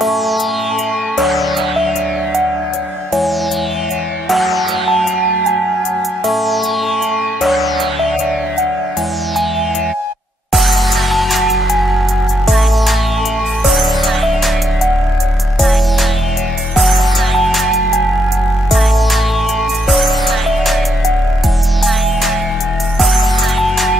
Oh.